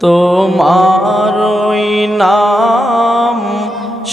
তোমার নাম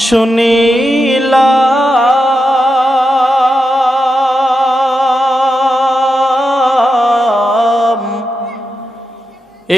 শুনিলাম।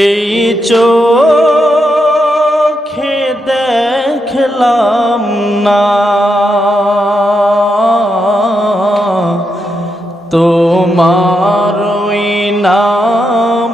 এই চোখে দেখলাম না। তোমার নাম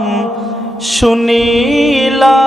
শুনিলাম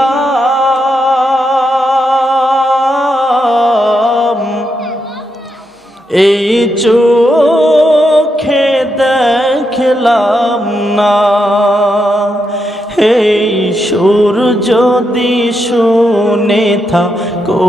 এই চোখে দেখলাম না। এই সুর যদি শুনে থাকো।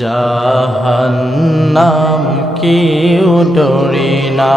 জাহান্নাম কেউ ডরি না।